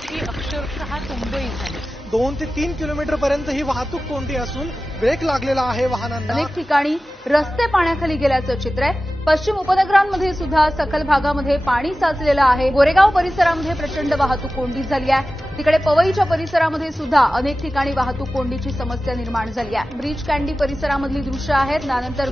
इतकी अक्षरशः तुंबई झाली. दोन ते तीन किलोमीटर पर्यंत ही वाहतूक कोंडी असून ब्रेक लागलेला आहे वाहनांना. अनेक ठिकाणी रस्ते पाण्याखाली गेल्याचं चित्र आहे. पश्चिम उपनगरांमध्ये सुद्धा सखल भागामध्ये पाणी साचलेलं आहे. गोरेगाव परिसरामध्ये प्रचंड वाहतूक कोंडी झाली आहे. तिकडे पवईच्या परिसरामध्ये सुद्धा अनेक ठिकाणी वाहतूक कोंडीची समस्या निर्माण झाली आहे. ब्रिज कॅन्डी परिसरामधली दृश्य आहेत. त्यानंतर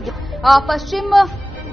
पश्चिम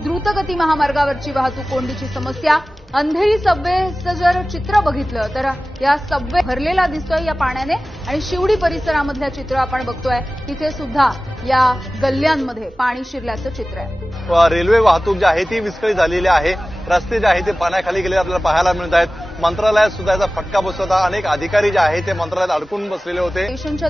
द्रुतगती महामार्गावरची वाहतूक कोंडीची समस्या. अंधेरी सबवेचं जर चित्र बघितलं तर या सबवे भरलेला दिसतोय या पाण्याने. आणि शिवडी परिसरामधलं चित्र आपण बघतोय तिथे सुद्धा या गल्ल्यांमध्ये पाणी शिरल्याचं चित्र आहे. रेल्वे वाहतूक जी आहे ती विस्कळीत झालेली आहे. रस्ते जे आहे ते पाण्याखाली गेलेले आपल्याला पाहायला मिळत आहेत. मंत्रालयात सुद्धा याचा फटका बसत होता अनेक अधिकारी जे आहे ते मंत्रालयात अडकून बसलेले होते. स्टेशनच्या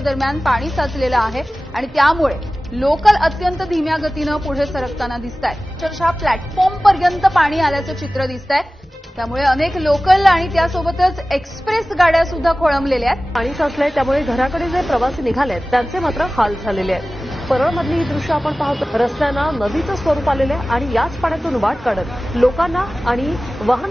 दरम्यान पाणी साचलेलं आहे आणि त्यामुळे लोकल अत्यंत धीम्या गतीनं पुढे सरकताना दिसत आहे अक्षरशः प्लॅटफॉर्म पर्यंत पाणी आल्याचं चित्र दिसत आहे त्यामुळे अनेक लोकल आणि त्यासोबतच एक्सप्रेस गाड्या सुद्धा खोळंबलेल्या आहेत. पाणी साचलंय त्यामुळे घराकडे जे प्रवासी निघालेत त्यांचे मात्र हाल झालेले आहेत. परळमधली ही दृश्य आपण पाहतो रस्त्यांना नदीचं स्वरूप आलेलं आहे आणि याच पाण्यातून वाट काढत लोकांना आणि वाहन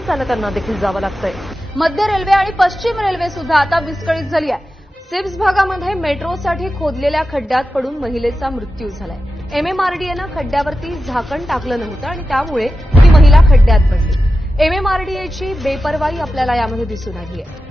चालकांना देखील जावं लागतंय. मध्य रेल्वे आणि पश्चिम रेल्वे सुद्धा आता विस्कळीत झाली आहे. सिप्स भागामध्ये मेट्रोसाठी खोदलेल्या खड्ड्यात पडून महिलेचा मृत्यू झालाय. एमएमआरडीएनं खड्ड्यावरती झाकण टाकलं नव्हतं आणि त्यामुळे ती महिला खड्ड्यात पडली. एमएमआरडीएची बेपर्वाई आपल्याला यामध्ये दिसून आली आहे.